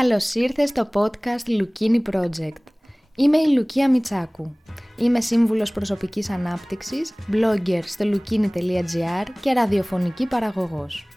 Καλώς ήρθες στο podcast Lukini Project. Είμαι η Λουκία Μιτσάκου. Είμαι σύμβουλος προσωπικής ανάπτυξης, blogger στο lukini.gr και ραδιοφωνική παραγωγός.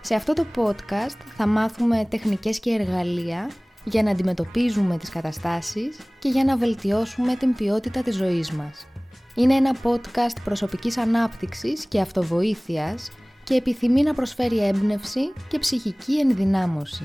Σε αυτό το podcast θα μάθουμε τεχνικές και εργαλεία για να αντιμετωπίζουμε τις καταστάσεις και για να βελτιώσουμε την ποιότητα της ζωής μας. Είναι ένα podcast προσωπικής ανάπτυξης και αυτοβοήθειας και επιθυμεί να προσφέρει έμπνευση και ψυχική ενδυνάμωση.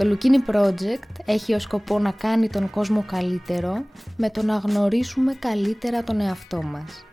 Το Lukini Project έχει ως σκοπό να κάνει τον κόσμο καλύτερο με το να γνωρίσουμε καλύτερα τον εαυτό μας.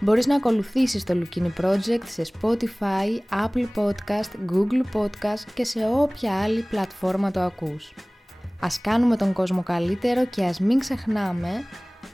Μπορείς να ακολουθήσεις το Lukini Project σε Spotify, Apple Podcast, Google Podcast και σε όποια άλλη πλατφόρμα το ακούς. Ας κάνουμε τον κόσμο καλύτερο και ας μην ξεχνάμε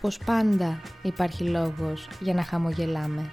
πως πάντα υπάρχει λόγος για να χαμογελάμε.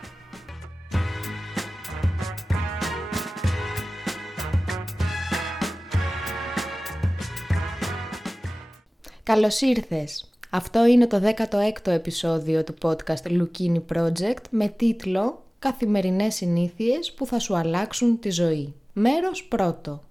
Καλώς ήρθες! Αυτό είναι το 16ο επεισόδιο του podcast Lukini Project με τίτλο «Καθημερινές συνήθειες που θα σου αλλάξουν τη ζωή». Μέρος πρώτο.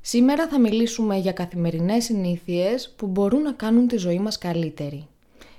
Σήμερα θα μιλήσουμε για καθημερινές συνήθειες που μπορούν να κάνουν τη ζωή μας καλύτερη.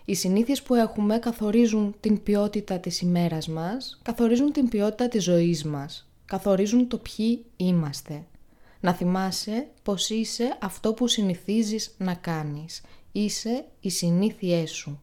Οι συνήθειες που έχουμε καθορίζουν την ποιότητα της ημέρας μας, καθορίζουν την ποιότητα της ζωής μας, καθορίζουν το ποιοι είμαστε. Να θυμάσαι πως είσαι αυτό που συνηθίζεις να κάνεις Είσαι οι συνήθειές σου.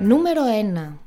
Νούμερο 1.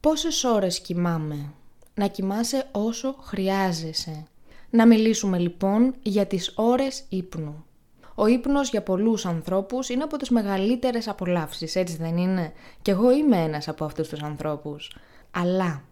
Πόσες ώρες κοιμάμαι; Να κοιμάσαι όσο χρειάζεσαι. Να μιλήσουμε λοιπόν για τις ώρες ύπνου. Ο ύπνος για πολλούς ανθρώπους είναι από τις μεγαλύτερες απολαύσεις, έτσι δεν είναι; Και εγώ είμαι ένας από αυτούς τους ανθρώπους. Αλλά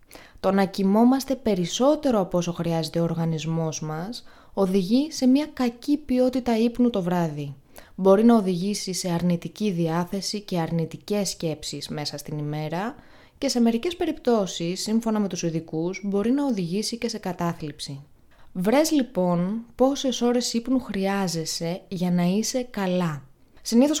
το να κοιμόμαστε περισσότερο από όσο χρειάζεται ο οργανισμός μας οδηγεί σε μια κακή ποιότητα ύπνου το βράδυ. Μπορεί να οδηγήσει σε αρνητική διάθεση και αρνητικές σκέψεις μέσα στην ημέρα και σε μερικές περιπτώσεις, σύμφωνα με τους ειδικούς, μπορεί να οδηγήσει και σε κατάθλιψη. Βρες λοιπόν πόσες ώρες ύπνου χρειάζεσαι για να είσαι καλά. Συνήθως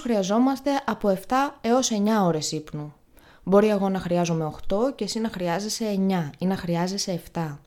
χρειαζόμαστε από 7 έως 9 ώρες ύπνου. Μπορεί εγώ να χρειάζομαι 8 και εσύ να χρειάζεσαι 9 ή να χρειάζεσαι 7.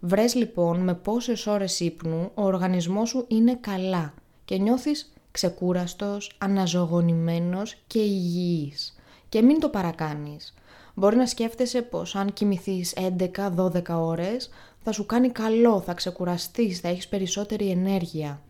Βρες λοιπόν με πόσες ώρες ύπνου ο οργανισμός σου είναι καλά και νιώθεις ξεκούραστος, αναζωογονημένος και υγιής. Και μην το παρακάνεις. Μπορεί να σκέφτεσαι πως αν κοιμηθείς 11-12 ώρες θα σου κάνει καλό, θα ξεκουραστείς, θα έχεις περισσότερη ενέργεια.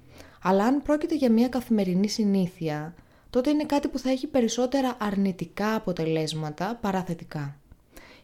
Αλλά αν πρόκειται για μια καθημερινή συνήθεια, τότε είναι κάτι που θα έχει περισσότερα αρνητικά αποτελέσματα παρά θετικά.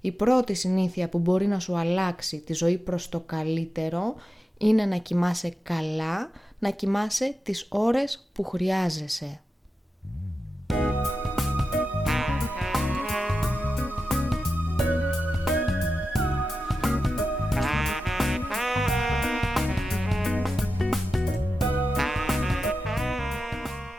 Η πρώτη συνήθεια που μπορεί να σου αλλάξει τη ζωή προς το καλύτερο είναι να κοιμάσαι καλά, να κοιμάσαι τις ώρες που χρειάζεσαι.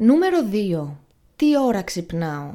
Νούμερο 2. Τι ώρα ξυπνάω;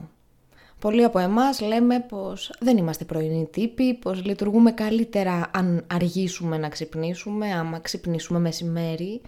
Πολλοί από εμάς λέμε πως δεν είμαστε πρωινοί τύποι, πως λειτουργούμε καλύτερα αν αργήσουμε να ξυπνήσουμε, άμα ξυπνήσουμε μεσημέρι.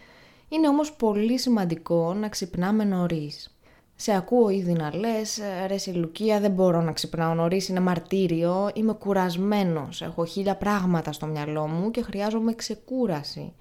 Είναι όμως πολύ σημαντικό να ξυπνάμε νωρίς. Σε ακούω ήδη να λες, ρε Σιλουκία δεν μπορώ να ξυπνάω νωρίς, είναι μαρτύριο, είμαι κουρασμένος, έχω χίλια πράγματα στο μυαλό μου και χρειάζομαι ξεκούραση.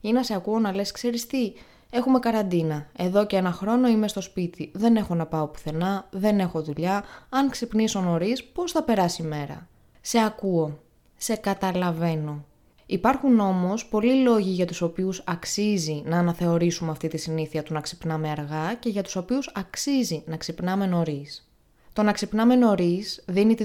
Ή να σε ακούω να λες, ξέρεις τι, Έχουμε καραντίνα. Εδώ και ένα χρόνο είμαι στο σπίτι. Δεν έχω να πάω πουθενά, δεν έχω δουλειά. Αν ξυπνήσω νωρίς, πώς θα περάσει η μέρα; Σε ακούω. Σε καταλαβαίνω. Υπάρχουν όμως πολλοί λόγοι για τους οποίους αξίζει να αναθεωρήσουμε αυτή τη συνήθεια του να ξυπνάμε αργά και για τους οποίους αξίζει να ξυπνάμε νωρίς. Το να ξυπνάμε νωρίς δίνει τη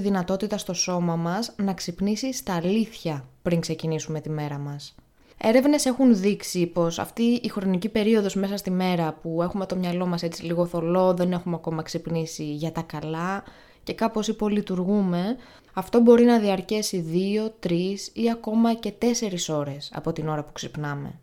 δυνατότητα στο σώμα μας να ξυπνήσει στα αλήθεια πριν ξεκινήσουμε τη μέρα μας. Έρευνες έχουν δείξει πως αυτή η χρονική περίοδος μέσα στη μέρα που έχουμε το μυαλό μας έτσι λίγο θολό, δεν έχουμε ακόμα ξυπνήσει για τα καλά και κάπως υπολειτουργούμε, αυτό μπορεί να διαρκέσει 2, 3 ή ακόμα και 4 ώρες από την ώρα που ξυπνάμε.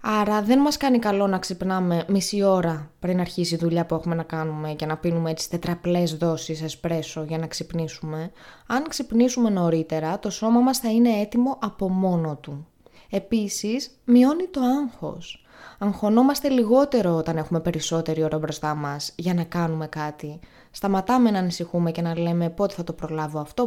Άρα δεν μας κάνει καλό να ξυπνάμε μισή ώρα πριν αρχίσει η δουλειά που έχουμε να κάνουμε και να πίνουμε έτσι τετραπλές δόσεις εσπρέσο για να ξυπνήσουμε. Αν ξυπνήσουμε νωρίτερα, το σώμα μας θα είναι έτοιμο από μόνο του. Επίσης, μειώνει το άγχος. Αγχωνόμαστε λιγότερο όταν έχουμε περισσότερη ώρα μπροστά μας για να κάνουμε κάτι. Σταματάμε να ανησυχούμε και να λέμε πότε θα το προλάβω αυτό,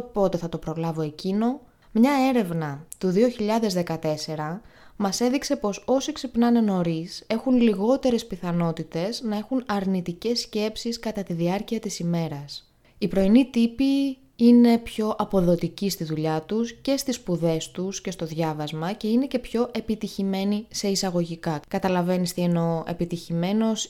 πότε θα το προλάβω εκείνο. Μια έρευνα του 2014 μας έδειξε πως όσοι ξυπνάνε νωρίς έχουν λιγότερες πιθανότητες να έχουν αρνητικές σκέψεις κατά τη διάρκεια της ημέρας. Οι πρωινοί τύποι είναι πιο αποδοτικοί στη δουλειά τους και στις σπουδές τους και στο διάβασμα και είναι και πιο επιτυχημένοι σε εισαγωγικά. Καταλαβαίνεις τι εννοώ επιτυχημένος,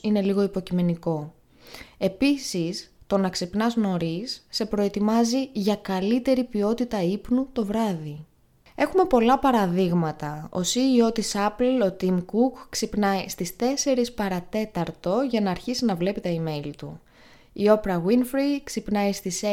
είναι λίγο υποκειμενικό. Επίσης, το να ξυπνάς νωρίς σε προετοιμάζει για καλύτερη ποιότητα ύπνου το βράδυ. Έχουμε πολλά παραδείγματα. Ο CEO της Apple, ο Tim Cook, ξυπνάει στις 4 παρατέταρτο για να αρχίσει να βλέπει τα email του. Η Oprah Winfrey ξυπνάει στις 6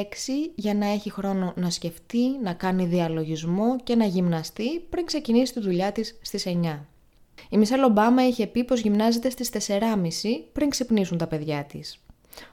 για να έχει χρόνο να σκεφτεί, να κάνει διαλογισμό και να γυμναστεί πριν ξεκινήσει τη δουλειά της στις 9. Η Μισελ Ομπάμα είχε πει πως γυμνάζεται στις 4.30 πριν ξυπνήσουν τα παιδιά της.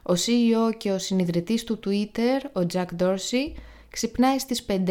Ο CEO και ο συνειδητής του Twitter, ο Jack Dorsey, ξυπνάει στις 5.30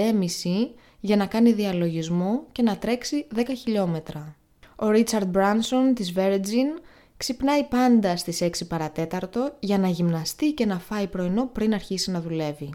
για να κάνει διαλογισμό και να τρέξει 10 χιλιόμετρα. Ο Richard Branson της Virgin ξυπνάει πάντα στις 6 παρατέταρτο για να γυμναστεί και να φάει πρωινό πριν αρχίσει να δουλεύει.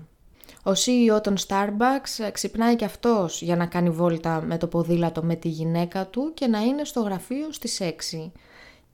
Ο CEO των Starbucks ξυπνάει και αυτός για να κάνει βόλτα με το ποδήλατο με τη γυναίκα του και να είναι στο γραφείο στις 6.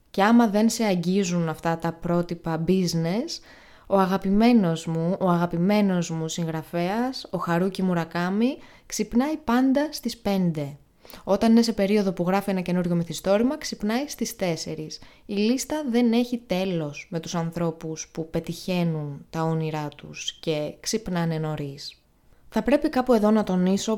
Και άμα δεν σε αγγίζουν αυτά τα πρότυπα business, ο αγαπημένος μου, ο αγαπημένος μου συγγραφέας, ο Χαρούκι Μουρακάμι, ξυπνάει πάντα στις 5. Όταν είναι σε περίοδο που γράφει ένα καινούριο μυθιστόρημα, ξυπνάει στις 4. Η λίστα δεν έχει τέλος με τους ανθρώπους που πετυχαίνουν τα όνειρά τους και ξυπνάνε νωρίς. Θα πρέπει κάπου εδώ να τονίσω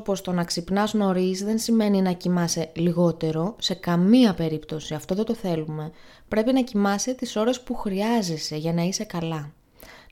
πως το να ξυπνάς νωρίς δεν σημαίνει να κοιμάσαι λιγότερο, σε καμία περίπτωση, αυτό δεν το θέλουμε. Πρέπει να κοιμάσαι τις ώρες που χρειάζεσαι για να είσαι καλά.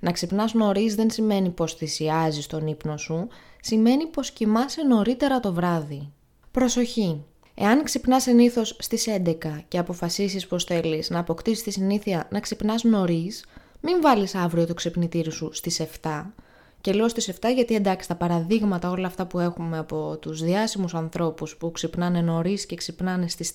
Να ξυπνάς νωρίς δεν σημαίνει πως θυσιάζεις τον ύπνο σου, σημαίνει πως κοιμάσαι νωρίτερα το βράδυ. Προσοχή! Εάν ξυπνάς συνήθως στις 11 και αποφασίσεις πως θέλεις να αποκτήσεις τη συνήθεια να ξυπνάς νωρίς, μην βάλεις αύριο το ξυπνητήρι σου στις 7. Και λέω στις 7 γιατί εντάξει τα παραδείγματα όλα αυτά που έχουμε από τους διάσημους ανθρώπους που ξυπνάνε νωρίς και ξυπνάνε στις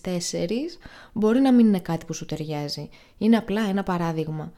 4 μπορεί να μην είναι κάτι που σου ταιριάζει. Είναι απλά ένα παράδειγμα.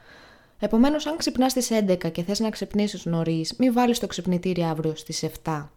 Επομένως, αν ξυπνάς στις 11 και θες να ξυπνήσεις νωρίς, μην βάλεις το ξυπνητήρι αύριο στις 7.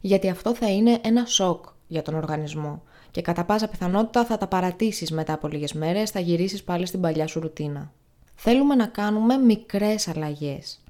Γιατί αυτό θα είναι ένα σοκ για τον οργανισμό. Και κατά πάσα πιθανότητα θα τα παρατήσεις μετά από λίγες μέρες, θα γυρίσεις πάλι στην παλιά σου ρουτίνα. Θέλουμε να κάνουμε μικρές αλλαγές.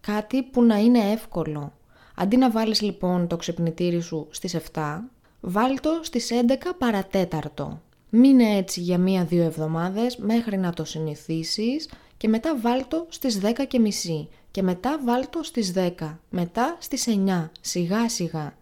Κάτι που να είναι εύκολο. Αντί να βάλεις λοιπόν το ξυπνητήρι σου στις 7, βάλ το στις 11 παρατέταρτο. Μείνε έτσι για μία-δύο εβδομάδες μέχρι να το συνηθίσεις και μετά βάλτο στις 10 και μισή και μετά βάλτο στις 10, μετά στις 9, σιγά σιγά.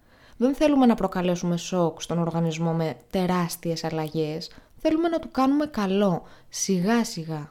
Δεν θέλουμε να προκαλέσουμε σοκ στον οργανισμό με τεράστιες αλλαγές, θέλουμε να του κάνουμε καλό, σιγά σιγά.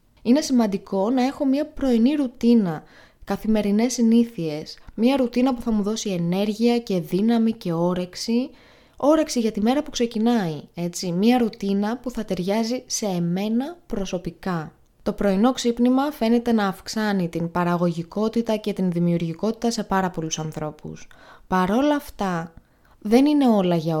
Είναι σημαντικό να έχω μια πρωινή ρουτίνα, καθημερινές συνήθειες, μια ρουτίνα που θα μου δώσει ενέργεια και δύναμη και όρεξη, όρεξη για τη μέρα που ξεκινάει, έτσι, μια ρουτίνα που θα ταιριάζει σε εμένα προσωπικά. Το πρωινό ξύπνημα φαίνεται να αυξάνει την παραγωγικότητα και την δημιουργικότητα σε πάρα πολλούς ανθρώπους. Παρόλα αυτά, δεν είναι όλα για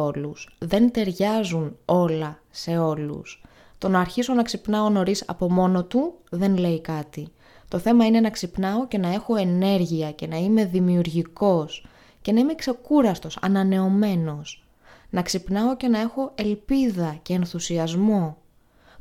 όλους. Δεν ταιριάζουν όλα σε όλους. Το να αρχίσω να ξυπνάω νωρίς από μόνο του δεν λέει κάτι. Το θέμα είναι να ξυπνάω και να έχω ενέργεια και να είμαι δημιουργικός και να είμαι ξεκούραστος, ανανεωμένος. Να ξυπνάω και να έχω ελπίδα και ενθουσιασμό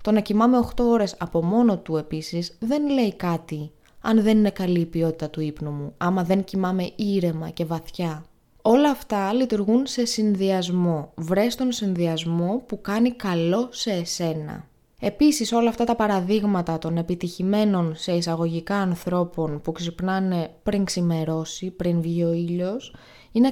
το να κοιμάμαι 8 ώρες από μόνο του επίσης δεν λέει κάτι αν δεν είναι καλή η ποιότητα του ύπνου μου, άμα δεν κοιμάμαι ήρεμα και βαθιά. Όλα αυτά λειτουργούν σε συνδυασμό. Βρες τον συνδυασμό που κάνει καλό σε εσένα. Επίσης όλα αυτά τα παραδείγματα των επιτυχημένων σε εισαγωγικά ανθρώπων που ξυπνάνε πριν ξημερώσει, πριν βγει ο ήλιος, είναι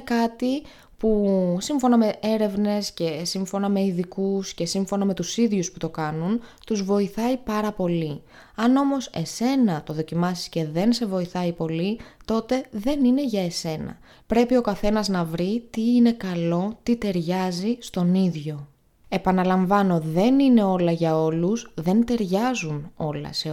κάτι που σύμφωνα με έρευνες και σύμφωνα με ειδικούς και σύμφωνα με τους ίδιους που το κάνουν, τους βοηθάει πάρα πολύ. Αν όμως εσένα το δοκιμάσεις και δεν σε βοηθάει πολύ, τότε δεν είναι για εσένα. Πρέπει ο καθένας να βρει τι είναι καλό, τι ταιριάζει στον ίδιο. Επαναλαμβάνω, δεν είναι όλα για όλους, δεν ταιριάζουν όλα σε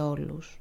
όλους.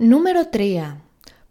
Νούμερο 3.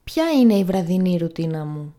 Ποια είναι η βραδινή ρουτίνα μου;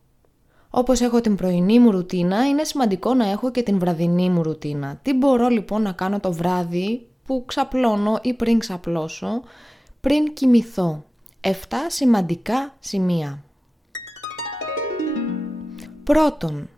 Όπως έχω την πρωινή μου ρουτίνα, είναι σημαντικό να έχω και την βραδινή μου ρουτίνα. Τι μπορώ λοιπόν να κάνω το βράδυ που ξαπλώνω ή πριν ξαπλώσω, πριν κοιμηθώ; 7 σημαντικά σημεία. Πρώτον,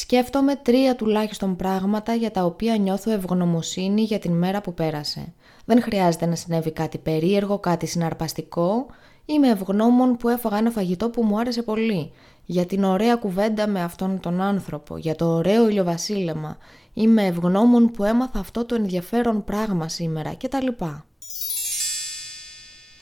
σκέφτομαι τρία τουλάχιστον πράγματα για τα οποία νιώθω ευγνωμοσύνη για την μέρα που πέρασε. Δεν χρειάζεται να συνέβη κάτι περίεργο, κάτι συναρπαστικό. Είμαι ευγνώμων που έφαγα ένα φαγητό που μου άρεσε πολύ. Για την ωραία κουβέντα με αυτόν τον άνθρωπο, για το ωραίο ηλιοβασίλεμα. Είμαι ευγνώμων που έμαθα αυτό το ενδιαφέρον πράγμα σήμερα κτλ.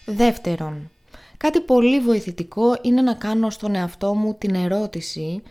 Δεύτερον, κάτι πολύ βοηθητικό είναι να κάνω στον εαυτό μου την ερώτηση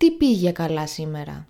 «Τι πήγε καλά σήμερα»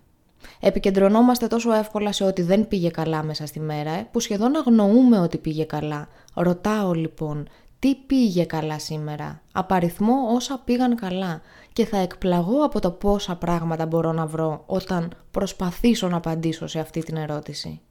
Επικεντρωνόμαστε τόσο εύκολα σε ότι δεν πήγε καλά μέσα στη μέρα, που σχεδόν αγνοούμε ότι πήγε καλά. Ρωτάω λοιπόν, τι πήγε καλά σήμερα, απαριθμό όσα πήγαν καλά και θα εκπλαγώ από το πόσα πράγματα μπορώ να βρω όταν προσπαθήσω να απαντήσω σε αυτή την ερώτηση.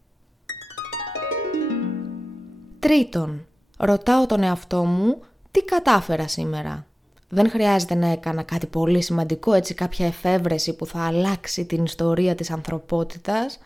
Τρίτον, ρωτάω τον εαυτό μου τι κατάφερα σήμερα; Δεν χρειάζεται να έκανα κάτι πολύ σημαντικό, έτσι κάποια εφεύρεση που θα αλλάξει την ιστορία της ανθρωπότητας.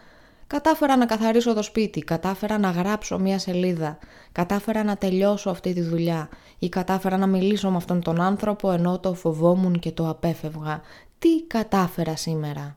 Κατάφερα να καθαρίσω το σπίτι, κατάφερα να γράψω μία σελίδα, κατάφερα να τελειώσω αυτή τη δουλειά ή κατάφερα να μιλήσω με αυτόν τον άνθρωπο ενώ το φοβόμουν και το απέφευγα. Τι κατάφερα σήμερα;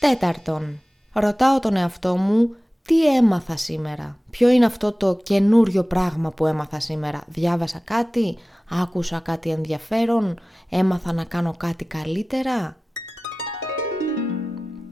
Τέταρτον, ρωτάω τον εαυτό μου τι έμαθα σήμερα, ποιο είναι αυτό το καινούριο πράγμα που έμαθα σήμερα, διάβασα κάτι, άκουσα κάτι ενδιαφέρον, έμαθα να κάνω κάτι καλύτερα.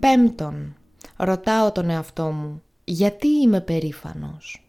Πέμπτον, ρωτάω τον εαυτό μου, γιατί είμαι περήφανος;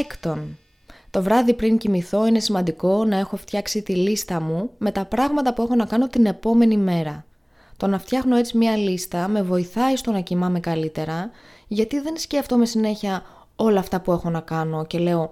Έκτον, το βράδυ πριν κοιμηθώ είναι σημαντικό να έχω φτιάξει τη λίστα μου με τα πράγματα που έχω να κάνω την επόμενη μέρα. Το να φτιάχνω έτσι μία λίστα με βοηθάει στο να κοιμάμαι καλύτερα, γιατί δεν σκέφτομαι συνέχεια όλα αυτά που έχω να κάνω και λέω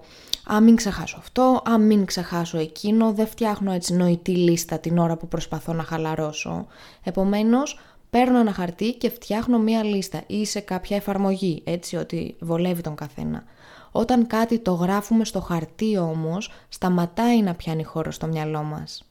«Α, μην ξεχάσω αυτό, α, μην ξεχάσω εκείνο», δεν φτιάχνω έτσι νοητή λίστα την ώρα που προσπαθώ να χαλαρώσω. Επομένως, παίρνω ένα χαρτί και φτιάχνω μία λίστα ή σε κάποια εφαρμογή, έτσι ότι βολεύει τον καθένα. Όταν κάτι το γράφουμε στο χαρτί όμως, σταματάει να πιάνει χώρο στο μυαλό μας.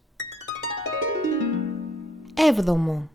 Έβδομο.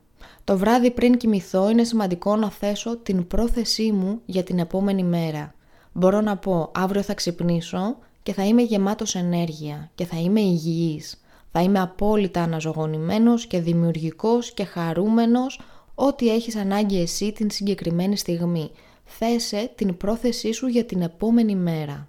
Το βράδυ πριν κοιμηθώ είναι σημαντικό να θέσω την πρόθεσή μου για την επόμενη μέρα. Μπορώ να πω αύριο θα ξυπνήσω και θα είμαι γεμάτος ενέργεια και θα είμαι υγιής. Θα είμαι απόλυτα αναζωογονημένος και δημιουργικός και χαρούμενος ό,τι έχεις ανάγκη εσύ την συγκεκριμένη στιγμή. Θέσε την πρόθεσή σου για την επόμενη μέρα.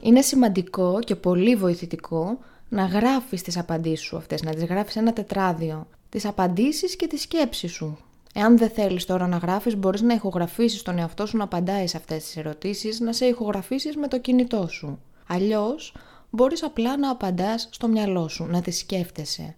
Είναι σημαντικό και πολύ βοηθητικό να γράφεις τις απαντήσεις σου αυτές, να τις γράφεις ένα τετράδιο. Τις απαντήσεις και τις σκέψεις σου. Εάν δεν θέλεις τώρα να γράφεις, μπορείς να ηχογραφήσεις τον εαυτό σου να απαντάει σε αυτές τις ερωτήσεις, να σε ηχογραφήσεις με το κινητό σου. Αλλιώς, μπορείς απλά να απαντάς στο μυαλό σου, να τις σκέφτεσαι.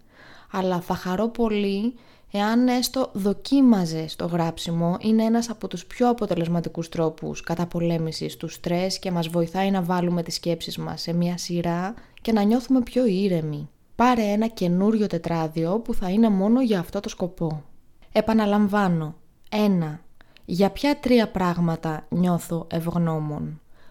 Αλλά θα χαρώ πολύ εάν έστω δοκίμαζες το γράψιμο είναι ένας από τους πιο αποτελεσματικούς τρόπους καταπολέμησης του στρες και μας βοηθάει να βάλουμε τις σκέψεις μας σε μια σειρά και να νιώθουμε πιο ήρεμοι. Πάρε ένα καινούριο τετράδιο που θα είναι μόνο για αυτό το σκοπό. Επαναλαμβάνω. 1. Για ποια τρία πράγματα νιώθω ευγνώμων.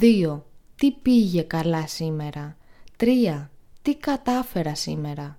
2. Τι πήγε καλά σήμερα. 3. Τι κατάφερα σήμερα.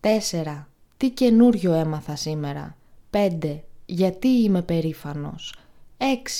4. Τι καινούριο έμαθα σήμερα. 5. Γιατί είμαι περήφανος.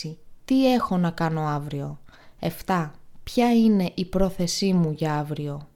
6. Τι έχω να κάνω αύριο. 7. Ποια είναι η πρόθεσή μου για αύριο;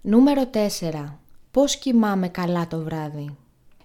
Νούμερο 4. Πώς κοιμάμαι καλά το βράδυ;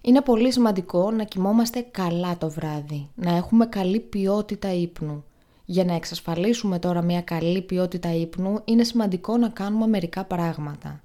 Είναι πολύ σημαντικό να κοιμόμαστε καλά το βράδυ, να έχουμε καλή ποιότητα ύπνου. Για να εξασφαλίσουμε τώρα μια καλή ποιότητα ύπνου είναι σημαντικό να κάνουμε μερικά πράγματα.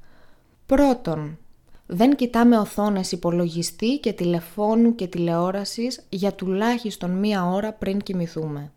Πρώτον, δεν κοιτάμε οθόνες υπολογιστή και τηλεφώνου και τηλεόρασης για τουλάχιστον μία ώρα πριν κοιμηθούμε.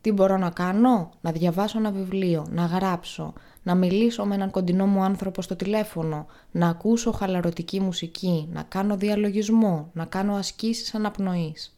Τι μπορώ να κάνω; Να διαβάσω ένα βιβλίο, να γράψω, να μιλήσω με έναν κοντινό μου άνθρωπο στο τηλέφωνο, να ακούσω χαλαρωτική μουσική, να κάνω διαλογισμό, να κάνω ασκήσεις αναπνοής.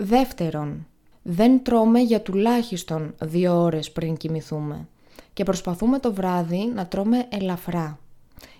Δεύτερον, δεν τρώμε για τουλάχιστον δύο ώρες πριν κοιμηθούμε και προσπαθούμε το βράδυ να τρώμε ελαφρά.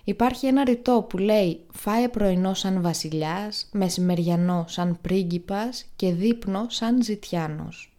Υπάρχει ένα ρητό που λέει «Φάε πρωινό σαν βασιλιάς, μεσημεριανό σαν πρίγκιπας και δείπνο σαν ζητιάνος».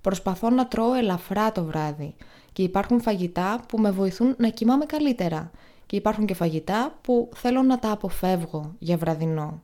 Προσπαθώ να τρώω ελαφρά το βράδυ και υπάρχουν φαγητά που με βοηθούν να κοιμάμαι καλύτερα και υπάρχουν και φαγητά που θέλω να τα αποφεύγω για βραδινό.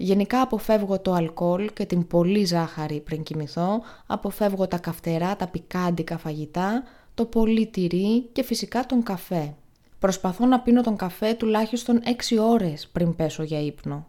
Γενικά αποφεύγω το αλκοόλ και την πολύ ζάχαρη πριν κοιμηθώ, αποφεύγω τα καυτερά, τα πικάντικα φαγητά, το πολύ τυρί και φυσικά τον καφέ. Προσπαθώ να πίνω τον καφέ τουλάχιστον 6 ώρες πριν πέσω για ύπνο.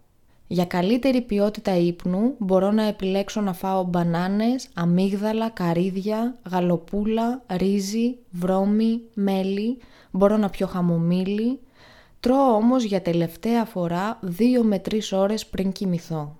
Για καλύτερη ποιότητα ύπνου μπορώ να επιλέξω να φάω μπανάνες, αμύγδαλα, καρύδια, γαλοπούλα, ρύζι, βρώμη, μέλι, μπορώ να πιω χαμομήλι. Τρώω όμως για τελευταία φορά 2 με 3 ώρες πριν κοιμηθώ.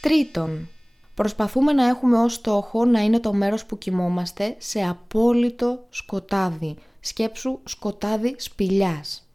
Τρίτον, προσπαθούμε να έχουμε ως στόχο να είναι το μέρος που κοιμόμαστε σε απόλυτο σκοτάδι. Σκέψου σκοτάδι σπηλιάς.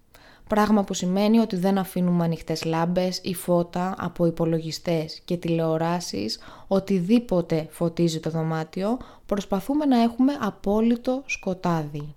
Πράγμα που σημαίνει ότι δεν αφήνουμε ανοιχτές λάμπες ή φώτα από υπολογιστές και τηλεοράσεις, οτιδήποτε φωτίζει το δωμάτιο, προσπαθούμε να έχουμε απόλυτο σκοτάδι.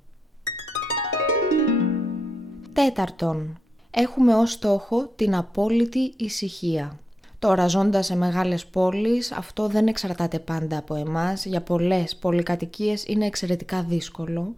Τέταρτον, έχουμε ως στόχο την απόλυτη ησυχία. Τώρα ζώντας σε μεγάλες πόλεις αυτό δεν εξαρτάται πάντα από εμάς, για πολλές πολυκατοικίες είναι εξαιρετικά δύσκολο,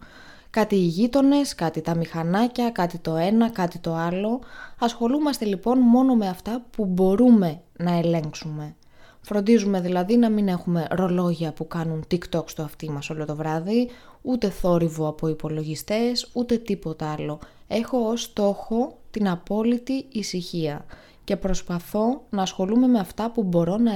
Κάτι οι γείτονες, κάτι τα μηχανάκια, κάτι το ένα, κάτι το άλλο. Ασχολούμαστε λοιπόν μόνο με αυτά που μπορούμε να ελέγξουμε. Φροντίζουμε δηλαδή να μην έχουμε ρολόγια που κάνουν TikTok στο αυτί μας όλο το βράδυ, ούτε θόρυβο από υπολογιστές, ούτε τίποτα άλλο. Έχω ως στόχο την απόλυτη ησυχία και προσπαθώ να ασχολούμαι με αυτά που μπορώ να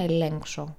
ελέγξω.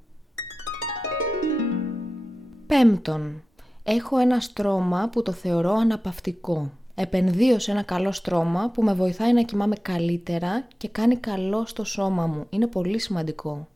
Πέμπτον, Έχω ένα στρώμα που το θεωρώ αναπαυτικό. Επενδύω σε ένα καλό στρώμα που με βοηθάει να κοιμάμαι καλύτερα και κάνει καλό στο σώμα μου. Είναι πολύ σημαντικό.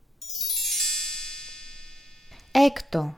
Έκτο.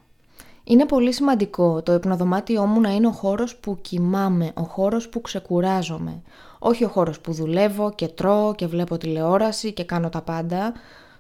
Είναι πολύ σημαντικό το υπνοδωμάτιό μου να είναι ο χώρος που κοιμάμαι, ο χώρος που ξεκουράζομαι. Όχι ο χώρος που δουλεύω και τρώω και βλέπω τηλεόραση και κάνω τα πάντα.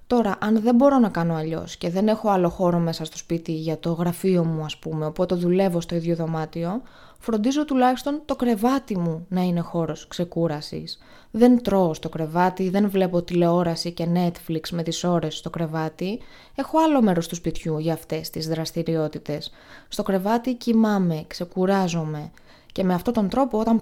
Τώρα, αν δεν μπορώ να κάνω αλλιώς και δεν έχω άλλο χώρο μέσα στο σπίτι για το γραφείο μου, ας πούμε, οπότε δουλεύω στο ίδιο δωμάτιο, φροντίζω τουλάχιστον το κρεβάτι μου να είναι χώρος ξεκούρασης. Δεν τρώω στο κρεβάτι, δεν βλέπω τηλεόραση και Netflix με τις ώρες στο κρεβάτι. Έχω άλλο μέρος του σπιτιού για αυτές τις δραστηριότητες. Στο κρεβάτι κοιμάμαι, ξεκουράζομαι. Και με αυτόν τον τρόπο όταν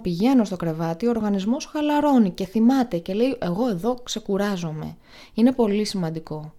πηγαίνω στο κρεβάτι ο οργανισμός χαλαρώνει και θυμάται και λέει εγώ εδώ ξεκουράζομαι. Είναι πολύ σημαντικό.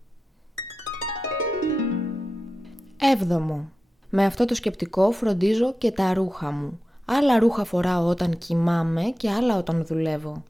Έβδομο. Με αυτό το σκεπτικό φροντίζω και τα ρούχα μου. Άλλα ρούχα φοράω όταν κοιμάμαι και άλλα όταν δουλεύω.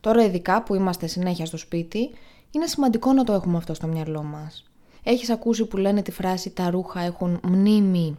Τώρα ειδικά που είμαστε συνέχεια στο σπίτι, είναι σημαντικό να το έχουμε αυτό στο μυαλό μας. Έχεις ακούσει που λένε τη φράση «τα ρούχα έχουν μνήμη».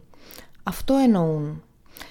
Αυτό εννοούν.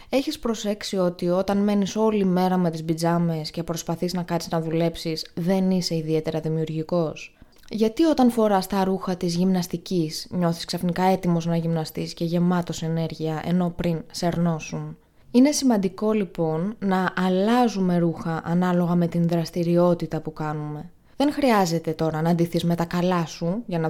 Έχεις προσέξει ότι όταν μένεις όλη μέρα με τις πιτζάμες και προσπαθείς να κάτσεις να δουλέψεις, δεν είσαι ιδιαίτερα δημιουργικός; Γιατί όταν φοράς τα ρούχα της γυμναστικής νιώθεις ξαφνικά έτοιμος να γυμναστείς και γεμάτος ενέργεια ενώ πριν σερνώσουν; Είναι σημαντικό λοιπόν να αλλάζουμε ρούχα ανάλογα με την δραστηριότητα που κάνουμε. Δεν χρειάζεται τώρα να ντυθείς με τα καλά σου για να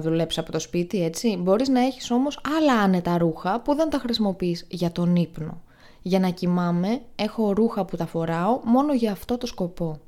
δουλέψεις από το σπίτι, έτσι. Μπορείς να έχεις όμως άλλα άνετα ρούχα που δεν τα χρησιμοποιείς για τον ύπνο. Για να κοιμάμαι έχω ρούχα που τα φοράω μόνο για αυτό το σκοπό.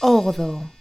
8.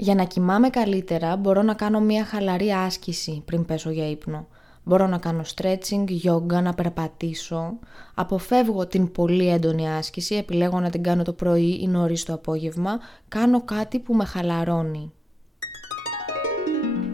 Για να κοιμάμαι καλύτερα μπορώ να κάνω μια χαλαρή άσκηση πριν πέσω για ύπνο. Μπορώ να κάνω stretching, yoga, να περπατήσω. Αποφεύγω την πολύ έντονη άσκηση, επιλέγω να την κάνω το πρωί ή νωρίς το απόγευμα. Κάνω κάτι που με χαλαρώνει.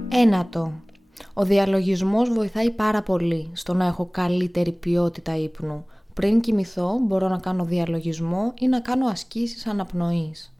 Ένατο. Ο διαλογισμός βοηθάει πάρα πολύ στο να έχω καλύτερη ποιότητα ύπνου. Πριν κοιμηθώ μπορώ να κάνω διαλογισμό ή να κάνω ασκήσεις αναπνοής.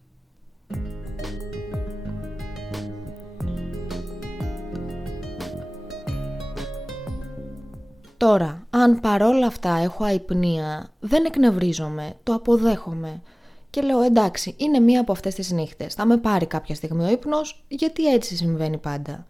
Τώρα, αν παρόλα αυτά έχω αϊπνία, δεν εκνευρίζομαι, το αποδέχομαι και λέω εντάξει, είναι μία από αυτές τις νύχτες, θα με πάρει κάποια στιγμή ο ύπνος, γιατί έτσι συμβαίνει πάντα.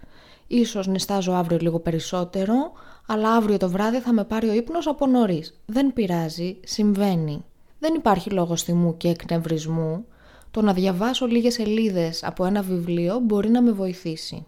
Ίσως νιστάζω αύριο λίγο περισσότερο, αλλά αύριο το βράδυ θα με πάρει ο ύπνος από νωρίς. Δεν πειράζει, συμβαίνει. Δεν υπάρχει λόγος θυμού και εκνευρισμού. Το να διαβάσω λίγες σελίδες από ένα βιβλίο μπορεί να με βοηθήσει.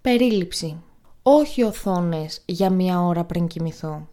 Περίληψη. Όχι οθόνες για μία ώρα πριν κοιμηθώ.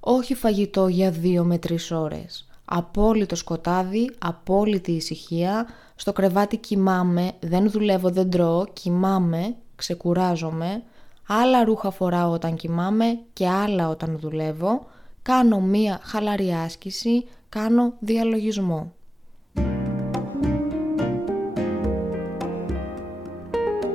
Όχι φαγητό για δύο με τρεις ώρες. Απόλυτο σκοτάδι, απόλυτη ησυχία. Στο κρεβάτι κοιμάμαι, δεν δουλεύω, δεν τρώω, κοιμάμαι, ξεκουράζομαι. Άλλα ρούχα φοράω όταν κοιμάμαι και άλλα όταν δουλεύω. Κάνω μία χαλαρή άσκηση, κάνω διαλογισμό.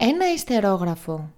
Ένα ιστερόγραφο.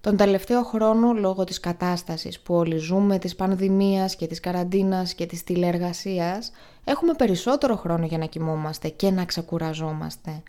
Τον τελευταίο χρόνο λόγω της κατάστασης που όλοι ζούμε, της πανδημίας και της καραντίνας και της τηλεεργασίας, έχουμε περισσότερο χρόνο για να κοιμόμαστε και να ξεκουραζόμαστε.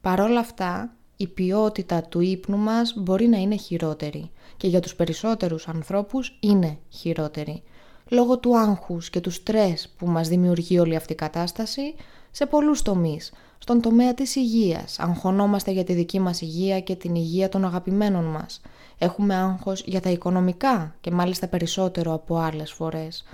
Παρόλα αυτά, η ποιότητα του ύπνου μας μπορεί να είναι χειρότερη και για τους περισσότερους ανθρώπους είναι χειρότερη. Λόγω του άγχους και του στρες που μας δημιουργεί όλη αυτή η κατάσταση σε πολλούς τομείς, στον τομέα της υγείας. Αγχωνόμαστε για τη δική μας υγεία και την υγεία των αγαπημένων μας. Έχουμε άγχος για τα οικονομικά και μάλιστα περισσότερο από άλλες φορές.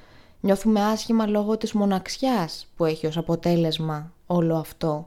Νιώθουμε άσχημα λόγω της μοναξιάς που έχει ως αποτέλεσμα όλο αυτό.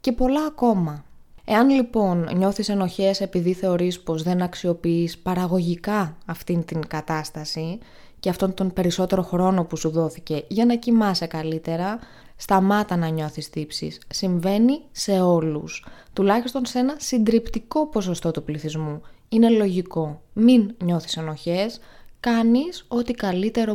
Και πολλά ακόμα. Εάν λοιπόν νιώθεις ενοχές επειδή θεωρείς πως δεν αξιοποιείς παραγωγικά αυτήν την κατάσταση και αυτόν τον περισσότερο χρόνο που σου δόθηκε για να κοιμάσαι καλύτερα, Σταμάτα να νιώθεις τύψεις. Συμβαίνει σε όλους. Τουλάχιστον σε ένα συντριπτικό ποσοστό του πληθυσμού. Είναι λογικό. Μην νιώθεις ενοχές. Κάνεις ό,τι καλύτερο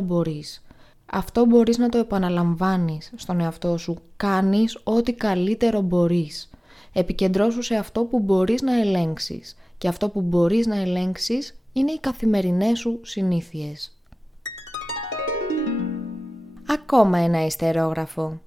μπορείς. Αυτό μπορείς να το επαναλαμβάνεις στον εαυτό σου. Κάνεις ό,τι καλύτερο μπορείς. Επικεντρώσου σε αυτό που μπορείς να ελέγξεις. Και αυτό που μπορείς να ελέγξεις είναι οι καθημερινές σου συνήθειες. Ακόμα ένα ιστερόγραφο.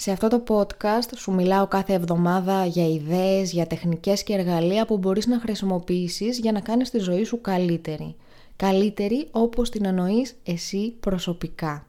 Σε αυτό το podcast σου μιλάω κάθε εβδομάδα για ιδέες, για τεχνικές και εργαλεία που μπορείς να χρησιμοποιήσεις για να κάνεις τη ζωή σου καλύτερη. Καλύτερη όπως την εννοείς εσύ προσωπικά.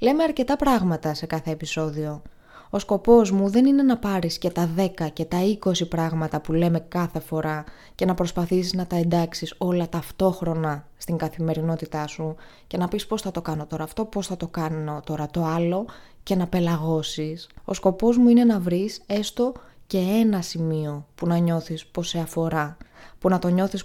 Λέμε αρκετά πράγματα σε κάθε επεισόδιο. Ο σκοπός μου δεν είναι να πάρεις και τα 10 και τα 20 πράγματα που λέμε κάθε φορά και να προσπαθήσεις να τα εντάξεις όλα ταυτόχρονα στην καθημερινότητά σου και να πεις πώς θα το κάνω τώρα αυτό, πώς θα το κάνω τώρα το άλλο και να πελαγώσεις. Ο σκοπός μου είναι να βρεις έστω και ένα σημείο που να νιώθεις πως σε αφορά, που να το νιώθεις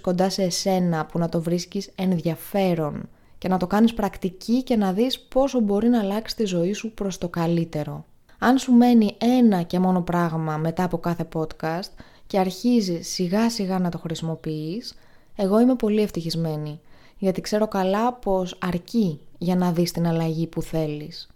κοντά σε εσένα, που να το βρίσκεις ενδιαφέρον και να το κάνεις πρακτική και να δεις πόσο μπορεί να αλλάξει τη ζωή σου προς το καλύτερο. Αν σου μένει ένα και μόνο πράγμα μετά από κάθε podcast και αρχίζεις σιγά σιγά να το χρησιμοποιείς, εγώ είμαι πολύ ευτυχισμένη, γιατί ξέρω καλά πως αρκεί για να δεις την αλλαγή που θέλεις.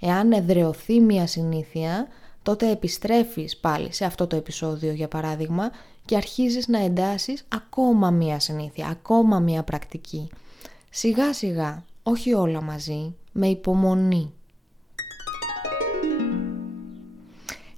Εάν εδρεωθεί μια συνήθεια, τότε επιστρέφεις πάλι σε αυτό το επεισόδιο για παράδειγμα και αρχίζεις να εντάσεις ακόμα μια συνήθεια, ακόμα μια πρακτική. Σιγά σιγά, όχι όλα μαζί, με υπομονή.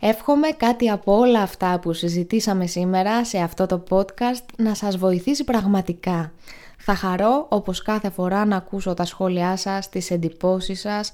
Εύχομαι κάτι από όλα αυτά που συζητήσαμε σήμερα σε αυτό το podcast να σας βοηθήσει πραγματικά. Θα χαρώ όπως κάθε φορά να ακούσω τα σχόλιά σας, τις εντυπώσεις σας,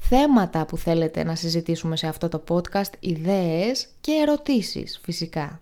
θέματα που θέλετε να συζητήσουμε σε αυτό το podcast, ιδέες και ερωτήσεις φυσικά.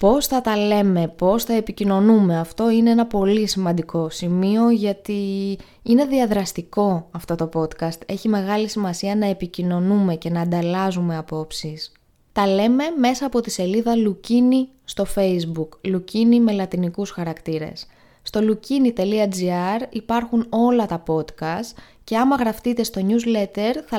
Πώς θα τα λέμε, πώς θα επικοινωνούμε, αυτό είναι ένα πολύ σημαντικό σημείο γιατί είναι διαδραστικό αυτό το podcast. Έχει μεγάλη σημασία να επικοινωνούμε και να ανταλλάζουμε απόψεις. Τα λέμε μέσα από τη σελίδα Λουκίνι στο facebook, Λουκίνι με λατινικούς χαρακτήρες. Στο lukini.gr υπάρχουν όλα τα podcast και άμα γραφτείτε στο newsletter θα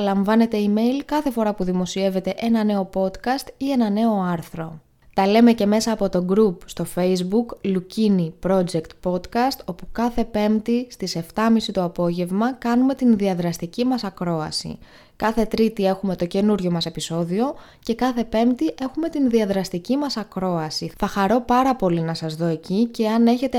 λαμβάνετε email κάθε φορά που δημοσιεύετε ένα νέο podcast ή ένα νέο άρθρο. Τα λέμε και μέσα από το group στο facebook Lukini Project Podcast όπου κάθε πέμπτη στις 7.30 το απόγευμα κάνουμε την διαδραστική μας ακρόαση. Κάθε τρίτη έχουμε το καινούριο μας επεισόδιο και κάθε πέμπτη έχουμε την διαδραστική μας ακρόαση. Θα χαρώ πάρα πολύ να σας δω εκεί και αν έχετε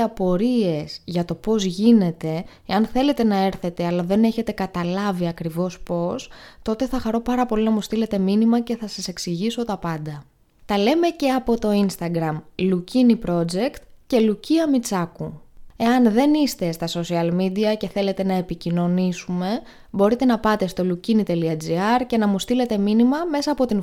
απορίες για το πώς γίνεται, εάν θέλετε να έρθετε αλλά δεν έχετε καταλάβει ακριβώς πώς, τότε θα χαρώ πάρα πολύ να μου στείλετε μήνυμα και θα σας εξηγήσω τα πάντα. Τα λέμε και από το Instagram Lukini Project και Λουκία Μιτσάκου. Εάν δεν είστε στα social media και θέλετε να επικοινωνήσουμε, μπορείτε να πάτε στο lukini.gr και να μου στείλετε μήνυμα μέσα από την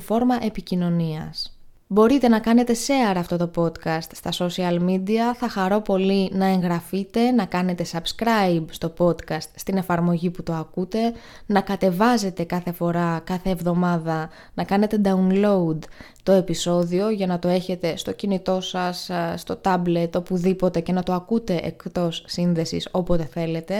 φόρμα επικοινωνίας. Μπορείτε να κάνετε share αυτό το podcast στα social media. Θα χαρώ πολύ να εγγραφείτε, να κάνετε subscribe στο podcast στην εφαρμογή που το ακούτε, να κατεβάζετε κάθε φορά, κάθε εβδομάδα, να κάνετε download το επεισόδιο για να το έχετε στο κινητό σας, στο tablet, οπουδήποτε και να το ακούτε εκτός σύνδεσης όποτε θέλετε.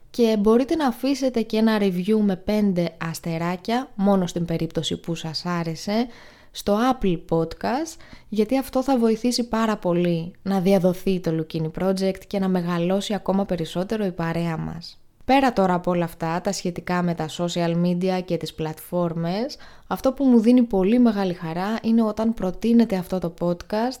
Και μπορείτε να αφήσετε και ένα review με 5 αστεράκια, μόνο στην περίπτωση που σας άρεσε, στο Apple Podcast γιατί αυτό θα βοηθήσει πάρα πολύ να διαδοθεί το Lukini Project και να μεγαλώσει ακόμα περισσότερο η παρέα μας. Πέρα τώρα από όλα αυτά, τα σχετικά με τα social media και τις πλατφόρμες, αυτό που μου δίνει πολύ μεγάλη χαρά είναι όταν προτείνετε αυτό το podcast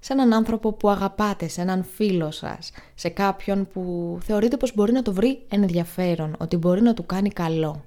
σε έναν άνθρωπο που αγαπάτε, σε έναν φίλο σας, σε κάποιον που θεωρείτε πως μπορεί να το βρει ενδιαφέρον, ότι μπορεί να του κάνει καλό.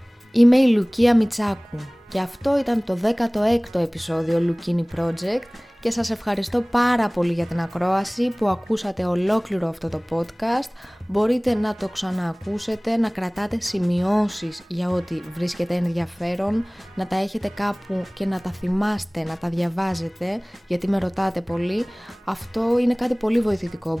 Είμαι η Λουκία Μιτσάκου και αυτό ήταν το 16ο επεισόδιο Lukini Project και σας ευχαριστώ πάρα πολύ για την ακρόαση που ακούσατε ολόκληρο αυτό το podcast. Μπορείτε να το ξαναακούσετε, να κρατάτε σημειώσεις για ό,τι βρίσκεται ενδιαφέρον, να τα έχετε κάπου και να τα θυμάστε, να τα διαβάζετε, γιατί με ρωτάτε πολύ. Αυτό είναι κάτι πολύ βοηθητικό,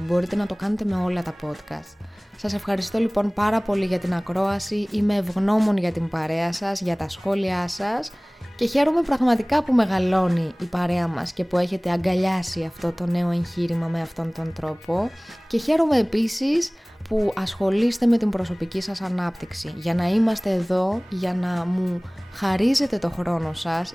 μπορείτε να το κάνετε με όλα τα podcast. Σας ευχαριστώ λοιπόν πάρα πολύ για την ακρόαση, είμαι ευγνώμων για την παρέα σας, για τα σχόλιά σας και χαίρομαι πραγματικά που μεγαλώνει η παρέα μας και που έχετε αγκαλιάσει αυτό το νέο εγχείρημα με αυτόν τον τρόπο. Και χαίρομαι επίσης που ασχολείστε με την προσωπική σας ανάπτυξη. Για να είμαστε εδώ, για να μου χαρίζετε το χρόνο σας,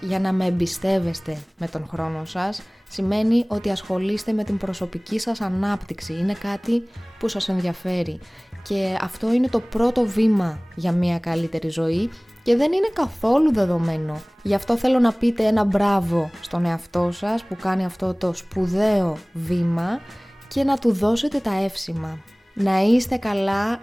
για να με εμπιστεύεστε με τον χρόνο σας σημαίνει ότι ασχολείστε με την προσωπική σας ανάπτυξη. Είναι κάτι που σας ενδιαφέρει. Και αυτό είναι το πρώτο βήμα για μια καλύτερη ζωή και δεν είναι καθόλου δεδομένο. Γι' αυτό θέλω να πείτε ένα μπράβο στον εαυτό σας που κάνει αυτό το σπουδαίο βήμα και να του δώσετε τα εύσημα. Να είστε καλά,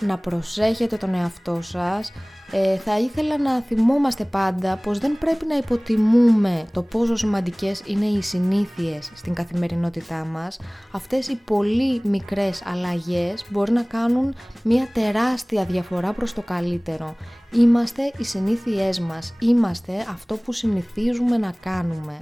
να προσέχετε τον εαυτό σας, ε, θα ήθελα να θυμόμαστε πάντα πως δεν πρέπει να υποτιμούμε το πόσο σημαντικές είναι οι συνήθειες στην καθημερινότητά μας. Αυτές οι πολύ μικρές αλλαγές μπορεί να κάνουν μια τεράστια διαφορά προς το καλύτερο. Είμαστε οι συνήθειές μας, είμαστε αυτό που συνηθίζουμε να κάνουμε.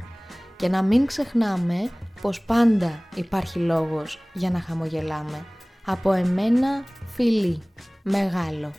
Και να μην ξεχνάμε πως πάντα υπάρχει λόγος για να χαμογελάμε. Από εμένα φιλί, μεγάλο.